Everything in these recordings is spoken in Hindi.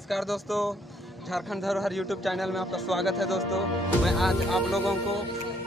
नमस्कार दोस्तों, झारखंड धरोहर यूट्यूब चैनल में आपका स्वागत है दोस्तों। मैं आज आप लोगों को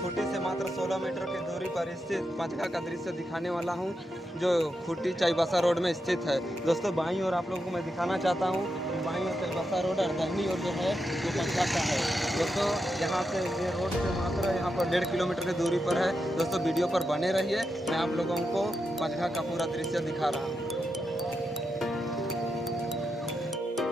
खूटी से मात्र 16 मीटर की दूरी पर स्थित पंचगा का दृश्य दिखाने वाला हूँ, जो खूटी चाईबासा रोड में स्थित है। दोस्तों, बाईं ओर आप लोगों को मैं दिखाना चाहता हूँ, बाईं ओर चाईबासा रोड और दाहिनी ओर जो है, वो पंचगा का है। दोस्तों, यहाँ से ये रोड से मात्र यहाँ पर डेढ़ किलोमीटर की दूरी पर है। दोस्तों, वीडियो पर बने रहिए, मैं आप लोगों को पंचगा का पूरा दृश्य दिखा रहा हूँ।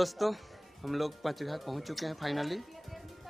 दोस्तों हम लोग पंचघाट पहुँच चुके हैं फाइनली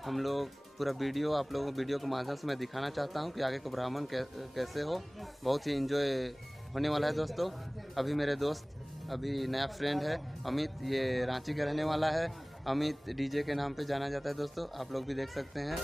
हम लोग पूरा वीडियो आप लोगों को वीडियो के माध्यम से मैं दिखाना चाहता हूँ कि आगे का ब्राह्मण कै, कैसे हो। बहुत ही इन्जॉय होने वाला है दोस्तों। अभी मेरे दोस्त अभी नया फ्रेंड है अमित ये रांची का रहने वाला है। अमित डीजे के नाम पे जाना जाता है दोस्तों आप लोग भी देख सकते हैं।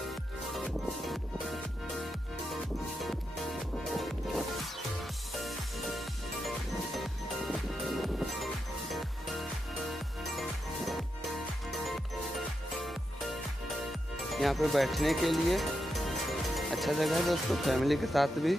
यहाँ पे बैठने के लिए। अच्छा जगह है दोस्तों फैमिली के साथ भी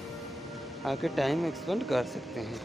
आके टाइम एक्सपेंड कर सकते हैं।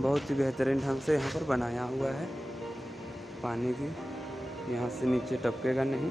बहुत ही बेहतरीन ढंग से यहाँ पर बनाया हुआ है पानी भी। यहाँ से नीचे टपकेगा नहीं,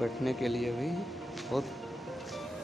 बैठने के लिए भी बहुत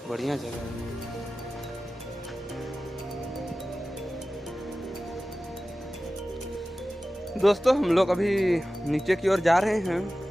बढ़िया जगह है। दोस्तों, हम लोग अभी नीचे की ओर जा रहे हैं।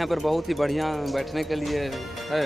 यहाँ पर बहुत ही बढ़िया बैठने के लिए है।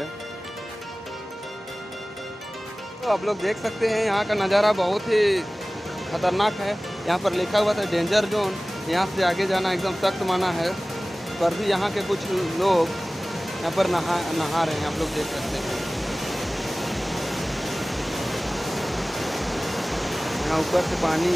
तो आप लोग देख सकते हैं, यहाँ का नज़ारा बहुत ही खतरनाक है। यहाँ पर लिखा हुआ था डेंजर जोन यहाँ से आगे जाना एकदम सख्त माना है, पर भी यहाँ के कुछ लोग यहाँ पर नहा नहा रहे हैं, आप लोग देख सकते हैं। यहाँ ऊपर से पानी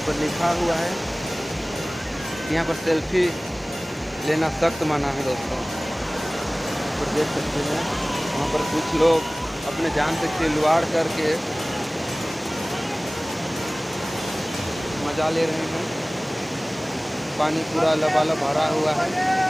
यहाँ पर लिखा हुआ है। यहाँ पर सेल्फी लेना सख्त माना है दोस्तों। पर देख सकते हैं, वहाँ पर कुछ लोग अपने जान से खिलवाड़ करके मज़ा ले रहे हैं। पानी पूरा लबालब भरा हुआ है।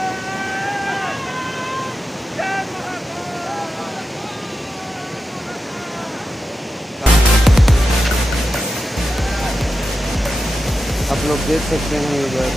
आप लोग देख सकते हैं इधर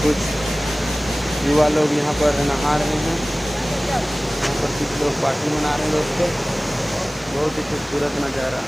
कुछ युवा लोग यहाँ पर नहा रहे हैं। यहाँ पर कुछ लोग पार्टी मना रहे हैं दोस्तों। बहुत ही खूबसूरत नज़ारा।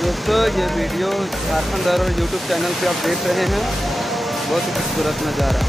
दोस्तों, ये वीडियो झारखंड और यूट्यूब चैनल पे आप देख रहे हैं। बहुत ही खूबसूरत नज़ारा।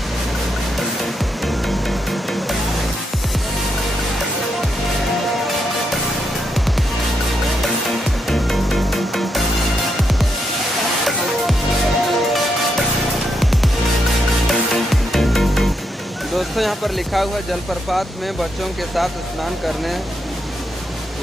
दोस्तों, यहाँ पर लिखा हुआ जलप्रपात में बच्चों के साथ स्नान करने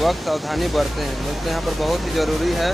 वक्त सावधानी बरतें दोस्तों, यहाँ पर बहुत ही ज़रूरी है,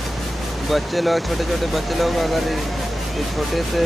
बच्चे लोग छोटे छोटे बच्चे लोग अगर ये छोटे से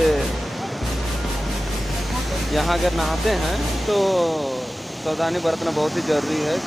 यहाँ अगर नहाते हैं तो सावधानी बरतना बहुत ही ज़रूरी है,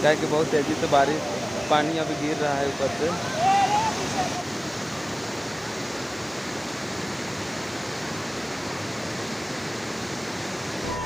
क्या कि बहुत तेज़ी से बारिश, पानी अभी गिर रहा है ऊपर से।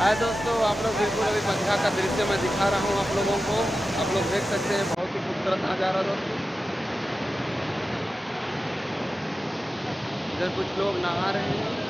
हाय दोस्तों, आप लोग बिल्कुल अभी पंखा का दृश्य मैं दिखा रहा हूँ आप लोगों को। आप लोग देख सकते हैं, बहुत ही खूबसूरत नज़ारा दोस्तों। इधर कुछ लोग नहा रहे हैं।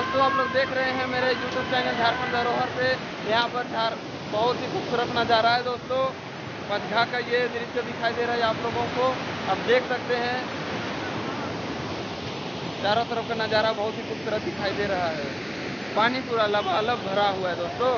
दोस्तों, आप लोग देख रहे हैं मेरे यूट्यूब चैनल झारखंड धरोहर पे यहाँ पर झार बहुत ही खूबसूरत नज़ारा है दोस्तों। पंचघा का ये दृश्य दिखाई दे रहा है आप लोगों को। आप देख सकते हैं। चारों तरफ़ का नज़ारा बहुत ही खूबसूरत दिखाई दे रहा है। पानी पूरा लबालब भरा हुआ है दोस्तों।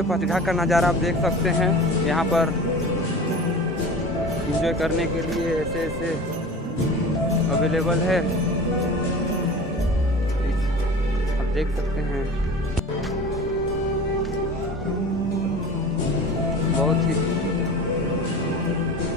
ये पचघा का नज़ारा आप देख सकते हैं। यहाँ पर इंजॉय करने के लिए ऐसे ऐसे अवेलेबल है। आप देख सकते हैं। बहुत ही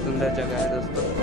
सुंदर जगह है दोस्तों।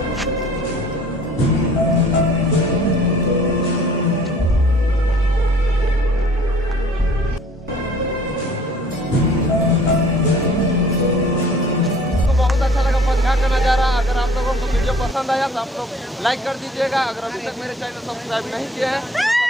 वीडियो पसंद आया तो आप लोग लाइक कर दीजिएगा। अगर अभी तक मेरे चैनल सब्सक्राइब नहीं किए हैं तो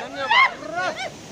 धन्यवाद।